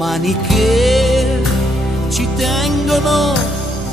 mani che ci tengono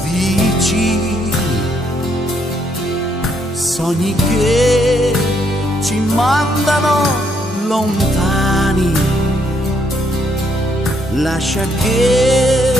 vicini, sogni che ci mandano lontani. Lascia che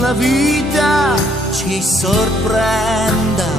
la vita ci sorprenda,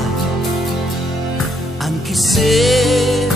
anche se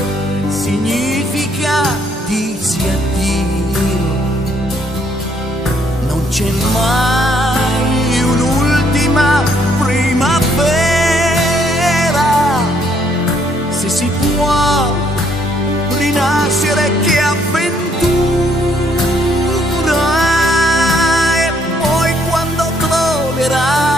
significa addio.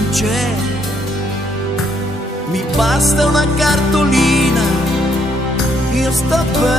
Non c'è, mi basta una cartolina, io sto bene,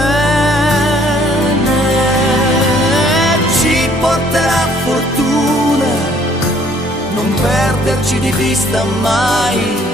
ci porterà fortuna, non perderci di vista mai.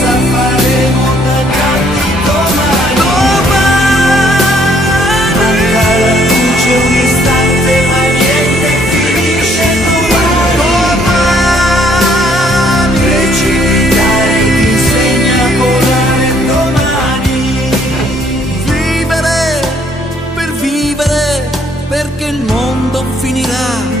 Mondo finirà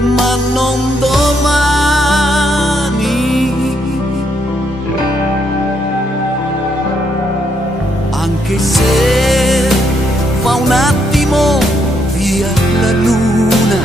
ma non domani. Anche se fa un attimo via la luna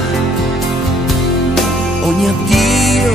ogni addio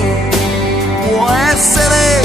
può essere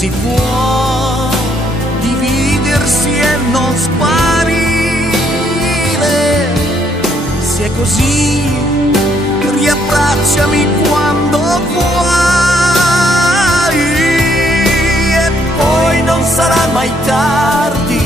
si può dividersi e non sparire. Se è così, riabbracciami quando vuoi. E poi non sarà mai tardi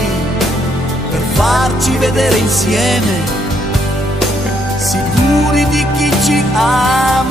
per farci vedere insieme. Sicuri di chi ci ama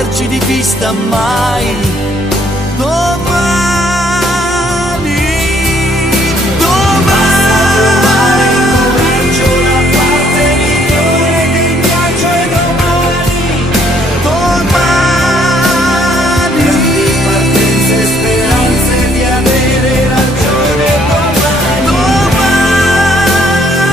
perderci di vista mai. Non